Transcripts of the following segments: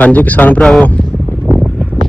ਹਾਂਜੀ ਕਿਸਾਨ ਭਰਾਵੋ,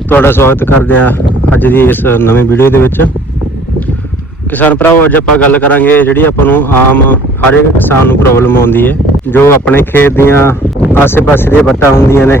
ਤੁਹਾਡਾ ਸਵਾਗਤ ਕਰਦੇ ਆ ਅੱਜ ਦੀ ਇਸ ਨਵੀਂ ਵੀਡੀਓ ਦੇ ਵਿੱਚ। ਕਿਸਾਨ ਭਰਾਵੋ, ਅੱਜ ਆਪਾਂ ਗੱਲ ਕਰਾਂਗੇ ਜਿਹੜੀ ਆਪਾਂ ਨੂੰ ਆਮ ਹਰ ਇੱਕ ਕਿਸਾਨ ਨੂੰ ਪ੍ਰੋਬਲਮ ਆਉਂਦੀ ਹੈ, ਜੋ ਆਪਣੇ ਖੇਤ ਦੀਆਂ ਆਸੇ-ਪਾਸੇ ਦੀਆਂ ਵੱਟਾਂ ਹੁੰਦੀਆਂ ਨੇ,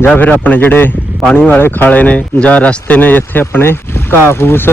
ਜਾਂ ਫਿਰ ਆਪਣੇ ਜਿਹੜੇ ਪਾਣੀ ਵਾਲੇ ਖਾਲੇ ਨੇ ਜਾਂ ਰਸਤੇ ਨੇ ਜਿੱਥੇ ਆਪਣੇ ਘਾਹ ਫੂਸ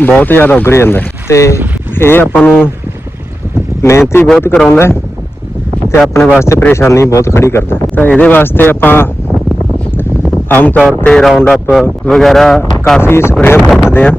ਬਹੁਤ ਜ਼ਿਆਦਾ ਉੱਗ ਜਾਂਦਾ। ਹੈ ਤੇ ਇਹ ਆਪਾਂ ਨੂੰ ਮਿਹਨਤੀ ਬਹੁਤ ਕਰਾਉਂਦਾ ਤੇ ਆਪਣੇ ਵਾਸਤੇ ਪਰੇਸ਼ਾਨੀ ਬਹੁਤ ਖੜੀ ਕਰਦਾ ਤਾਂ ਇਹਦੇ ਵਾਸਤੇ ਆਪਾਂ ਆਮ ਤੌਰ ਤੇ ਰਾਉਂਡ ਅਪ ਵਗੈਰਾ ਕਾਫੀ ਸਪਰੇਅ ਵਰਤਦੇ ਆ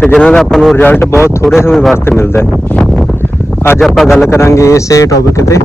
ਤੇ ਜਿਨ੍ਹਾਂ ਦਾ ਆਪਾਂ ਨੂੰ ਰਿਜ਼ਲਟ ਬਹੁਤ ਥੋੜੇ ਸਮੇਂ ਵਾਸਤੇ ਮਿਲਦਾ ਹੈ। ਅੱਜ ਆਪਾਂ ਗੱਲ ਕਰਾਂਗੇ ਇਸੇ ਟੌਪਿਕ ਤੇ।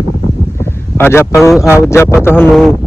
ਅੱਜ ਆਪਾਂ ਨੂੰ, ਅੱਜ ਆਪਾਂ ਤੁਹਾਨੂੰ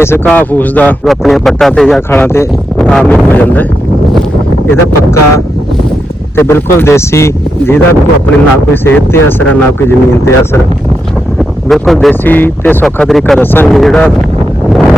ਇਸ ਘਾਹ ਫੂਸ ਦਾ ਜੋ ਆਪਣੀਆਂ ਪੱਟਾਂ ਤੇ ਜਾਂ ਖਾਲਾਂ ਤੇ ਆਮ ਹੀ ਹੋ। ਜਾਂਦਾ ਇਹਦਾ ਪੱਕਾ ਤੇ ਬਿਲਕੁਲ ਦੇਸੀ, ਜਿਹਦਾ ਕੋਈ ਆਪਣੇ ਨਾ ਕੋਈ ਸਿਹਤ ਤੇ ਅਸਰ ਹੈ ਨਾ ਕੋਈ ਜ਼ਮੀਨ ਤੇ ਅਸਰ ਬਿਲਕੁਲ ਦੇਸੀ ਤੇ ਸੌਖਾ ਤਰੀਕਾ ਦੱਸਾਂਗੇ ਜਿਹੜਾ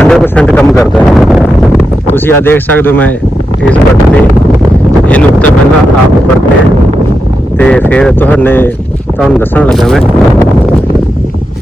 100% ਕੰਮ ਕਰਦਾ ਹੈ। ਤੁਸੀਂ ਆ ਦੇਖ ਸਕਦੇ ਹੋ ਮੈਂ ਇਸ ਬੱਟ ਤੇ ਇਹ ਨੁਕਤਾ ਪਹਿਲਾਂ ਆਪ ਵਰਤਿਆ ਤੇ ਫਿਰ ਤੁਹਾਨੇ ਤੁਹਾਨੂੰ ਦੱਸਣ ਲੱਗਾ ਮੈਂ।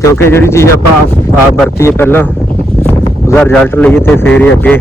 ਕਿਉਂਕਿ ਜਿਹੜੀ ਚੀਜ਼ ਆਪਾਂ ਆਪ ਵਰਤੀਏ ਪਹਿਲਾਂ, ਉਹਦਾ ਰਿਜ਼ਲਟ ਲਈਏ ਤੇ ਫਿਰ ਹੀ ਅੱਗੇ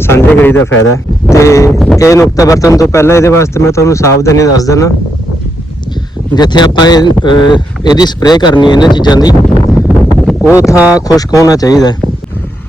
ਸਾਂਝੇ ਕਰੀ ਦਾ ਫਾਇਦਾ ਹੈ। ਤੇ ਇਹ ਨੁਕਤਾ ਵਰਤਣ ਤੋਂ ਪਹਿਲਾਂ ਇਹਦੇ ਵਾਸਤੇ ਮੈਂ ਤੁਹਾਨੂੰ ਸਾਵਧਾਨੀ ਦੱਸ ਦਿੰਦਾ। ਜਿੱਥੇ ਆਪਾਂ ਇਹ, ਇਹਦੀ ਸਪਰੇਅ ਕਰਨੀ ਹੈ ਇਹਨਾਂ ਚੀਜ਼ਾਂ ਦੀ ਉਹ ਥਾਂ ਖੁਸ਼ਕ ਹੋਣਾ ਚਾਹੀਦਾ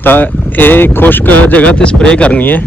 ਤਾਂ ਇਹ ਖੁਸ਼ਕ ਜਗ੍ਹਾ ਤੇ ਸਪਰੇਅ ਕਰਨੀ ਹੈ।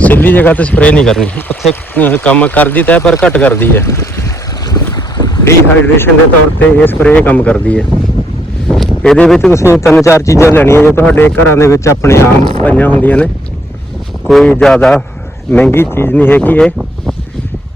ਸਿੱਧੀ ਜਗ੍ਹਾ ਤੇ ਸਪਰੇਅ ਨਹੀਂ ਕਰਨੀ। ਉੱਥੇ ਕੰਮ ਕਰਦੀ ਤਾਂ ਪਰ ਘੱਟ ਕਰਦੀ ਹੈ। ਡੀਹਾਈਡਰੇਸ਼ਨ ਦੇ ਤੌਰ ਤੇ ਇਹ ਸਪਰੇਅ ਕੰਮ ਕਰਦੀ ਹੈ। ਇਹਦੇ ਵਿੱਚ ਤੁਸੀਂ ਤਿੰਨ ਚਾਰ ਚੀਜ਼ਾਂ ਲੈਣੀਆਂ ਜੇ ਤੁਹਾਡੇ ਘਰਾਂ ਦੇ ਵਿੱਚ ਆਪਣੇ ਆਮ ਪਾਈਆਂ ਹੁੰਦੀਆਂ ਨੇ। ਕੋਈ ਜ਼ਿਆਦਾ ਮਹਿੰਗੀ ਚੀਜ਼ ਨਹੀਂ ਹੈਗੀ ਇਹ।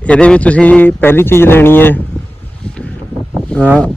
ਇਹਦੇ ਵਿੱਚ ਤੁਸੀਂ ਪਹਿਲੀ ਚੀਜ਼ ਲੈਣੀ ਹੈ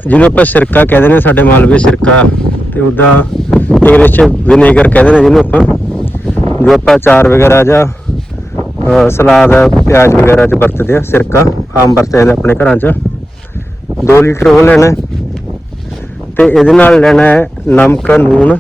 ਜਿਹਨੂੰ ਆਪਾਂ ਸਿਰਕਾ ਕਹਿੰਦੇ ਨੇ, ਸਾਡੇ ਮਾਲਵੇ ਸਿਰਕਾ, ਤੇ ਉਹਦਾ ਇੰਗਲਿਸ਼ ਚ ਵਿਨੇਗਰ ਕਹਿੰਦੇ ਨੇ ਜਿਹਨੂੰ ਆਪਾਂ, ਜੋ ਆਪਾਂ ਚਾਰ ਵਗੈਰਾ ਜਾਂ ਸਲਾਦ, ਪਿਆਜ਼ ਵਗੈਰਾ ਚ ਵਰਤਦੇ ਆ, ਸਿਰਕਾ, ਆਮ ਵਰਤਿਆ ਜਾਂਦਾ ਆਪਣੇ ਘਰਾਂ 'ਚ 2 ਲੀਟਰ ਉਹ ਲੈਣਾ ਹੈ। ਤੇ ਇਹਦੇ ਨਾਲ ਲੈਣਾ ਹੈ ਨਮਕ ਨੂਣ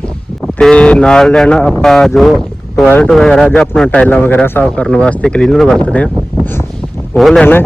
ਤੇ ਨਾਲ ਲੈਣਾ ਆਪਾਂ ਜੋ ਟੋਇਲਟ ਵਗੈਰਾ ਜਾਂ ਆਪਣਾ ਟਾਈਲਾਂ ਵਗੈਰਾ ਸਾਫ਼ ਕਰਨ ਵਾਸਤੇ ਕਲੀਨਰ ਵਰਤਦੇ ਆ ਉਹ ਲੈਣਾ ਹੈ।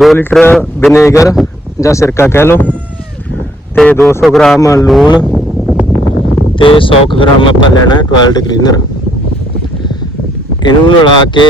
2 ਲੀਟਰ ਵਿਨੇਗਰ ਜਾਂ ਸਿਰਕਾ ਕਹਿ ਲਓ ਤੇ 200 ਗ੍ਰਾਮ ਲੂਣ ਤੇ 100 ਕੁ ਗ੍ਰਾਮ ਆਪਾਂ ਲੈਣਾ ਟੋਇਲਟ ਕਲੀਨਰ ਇਹਨੂੰ ਮਿਲਾ ਕੇ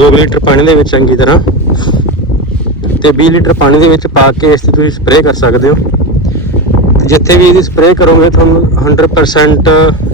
2 ਲੀਟਰ ਪਾਣੀ ਦੇ ਵਿੱਚ ਚੰਗੀ ਤਰ੍ਹਾਂ ਤੇ 20 ਲੀਟਰ ਪਾਣੀ ਦੇ ਵਿੱਚ ਪਾ ਕੇ ਇਸ 'ਤੇ ਤੁਸੀਂ ਸਪਰੇਅ ਕਰ ਸਕਦੇ ਹੋ। ਜਿੱਥੇ ਵੀ ਇਹਦੀ ਸਪਰੇਅ ਕਰੋਗੇ ਤੁਹਾਨੂੰ 100%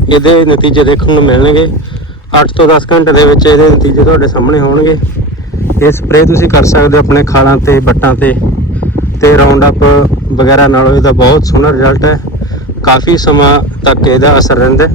ਇਹਦੇ ਨਤੀਜੇ ਦੇਖਣ ਨੂੰ ਮਿਲਣਗੇ। 8 ਤੋਂ 10 ਘੰਟੇ ਦੇ ਵਿੱਚ ਇਹਦੇ ਨਤੀਜੇ ਤੁਹਾਡੇ ਸਾਹਮਣੇ ਹੋਣਗੇ। ਇਹ ਸਪਰੇਅ ਤੁਸੀਂ ਕਰ ਸਕਦੇ ਹੋ ਆਪਣੇ ਖਾਲਾਂ ਤੇ, ਬੱਟਾਂ ਤੇ ਤੇ ਰਾਉਂਡ ਅਪ ਵਗੈਰਾ ਨਾਲੋਂ ਇਹਦਾ ਬਹੁਤ ਸੋਹਣਾ ਰਿਜ਼ਲਟ ਹੈ। ਕਾਫੀ ਸਮਾਂ ਤੱਕ ਇਹਦਾ ਅਸਰ ਰਹਿੰਦਾ ਹੈ।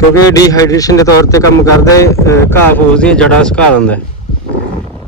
ਕਿਉਂਕਿ ਡੀਹਾਈਡਰੇਸ਼ਨ ਦੇ ਤੌਰ ਤੇ ਕੰਮ ਕਰਦਾ ਹੈ ਘਾਹ ਫੂਸ ਦੀਆਂ ਜੜ੍ਹਾਂ ਸੁਕਾ ਦਿੰਦਾ ਹੈ।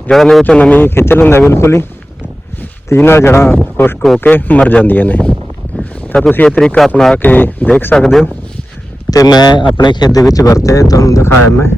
ਜੜ੍ਹਾਂ ਦੇ ਵਿੱਚੋਂ ਨਮੀ ਖਿੱਚ ਲੈਂਦਾ ਬਿਲਕੁਲ ਹੀ। ਤੇ ਨਾਲ ਜੜ੍ਹਾਂ ਖੁਸ਼ਕ ਹੋ ਕੇ ਮਰ ਜਾਂਦੀਆਂ ਨੇ। ਤਾਂ ਤੁਸੀਂ ਇਹ ਤਰੀਕਾ ਅਪਣਾ ਕੇ ਦੇਖ ਸਕਦੇ ਹੋ। ਤੇ ਮੈਂ ਆਪਣੇ ਖੇਤ ਦੇ ਵਿੱਚ ਵਰਤਿਆ ਤੁਹਾਨੂੰ ਦਿਖਾਇਆ ਮੈਂ।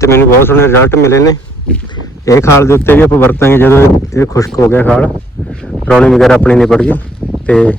ਤੇ ਮੈਨੂੰ ਬਹੁਤ ਸੋਹਣੇ ਰਿਜ਼ਲਟ ਮਿਲੇ ਨੇ। ਇਹ ਖਾਲ ਦੇ ਉੱਤੇ ਵੀ ਆਪਾਂ ਵਰਤਾਂਗੇ ਜਦੋਂ ਇਹ- ਖੁਸ਼ਕ ਹੋ ਗਿਆ ਖਾਲ। ਰੌਣੀ ਵਗੈਰਾ ਆਪਣੀ ਨਿਪਟ ਗਈ। ਤੇ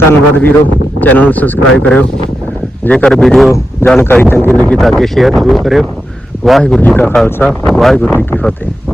ਧੰਨਵਾਦ ਵੀਰੋ ਚੈਨਲ ਨੂੰ ਸਬਸਕ੍ਰਾਈਬ ਕਰਿਓ। ਜੇਕਰ ਵੀਡੀਓ ਜਾਣਕਾਰੀ ਚੰਗੀ ਲੱਗੀ ਤਾਂ ਅੱਗੇ ਸ਼ੇਅਰ ਜ਼ਰੂਰ ਕਰਿਓ। ਵਾਹਿਗੁਰੂ ਜੀ ਕਾ ਖਾਲਸਾ, ਵਾਹਿਗੁਰੂ ਜੀ ਕੀ ਫਤਿਹ।